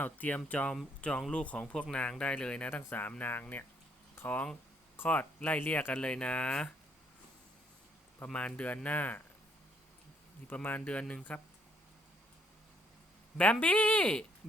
าวเตรียมจองจองลูกของพวกนางได้เลยนะ ทั้งสามนางเนี่ย ท้องคลอดไล่เรียกกันเลยนะ ประมาณเดือนหน้าอีกประมาณเดือนหนึ่งครับแบมบี้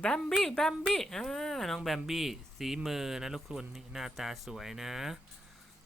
แบมบี้แบมบี้อ่าน้องแบมบี้สีมือนะลูกคุณนี่หน้าตาสวยนะ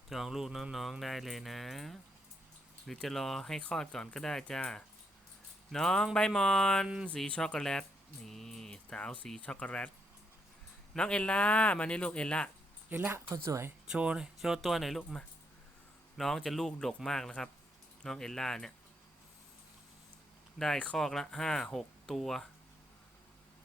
จองลูกน้องๆได้เลยนะ หรือจะรอให้คลอดก่อนก็ได้จ้าน้องใบมอน สีช็อกโกแลตาวสีช็อกโกแลตน้องเอลล่ามานี่ลูกเอลล่าเอลล่าคนสวย โชว์เลยโชว์ตัวหน่อยลูกมา น้องจะลูกดกมากนะครับ น้องเอลล่าเนี่ย ได้คอกละห้าหกตัว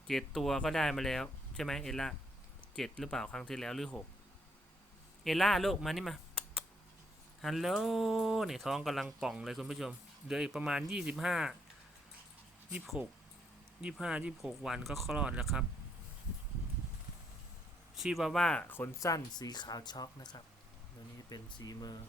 เจ็ดตัวก็ได้มาแล้ว ใช่ไหมเอลล่าเจ็ดหรือเปล่าครั้งที่แล้วหรือหกเอลล่าลูกมานี่มาฮัลโหลเนี่ยท้องกำลังป่องเลยคุณผู้ชมเหลืออีกประมาณยี่สิบห้ายี่สิบหก ยี่ห้ายี่หกวันก็คลอดแล้วครับ ชีวาว่าขนสั้นสีขาวช็อกนะครับตัวนี้เป็นสีเมอร์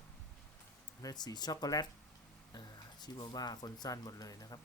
และสีช็อกโกแลตชีวาว่าขนสั้นหมดเลยนะครับ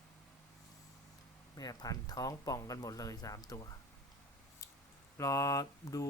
แม่พันธุ์ท้องป่องกันหมดเลยสามตัว รอดู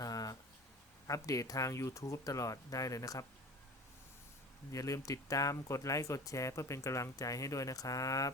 อัปเดตทาง YouTube ตลอดได้เลยนะครับ อย่าลืมติดตามกดไลค์ กดแชร์เพื่อเป็นกำลังใจให้ด้วยนะครับ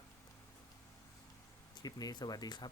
ลิปนี้สวัสดีครับ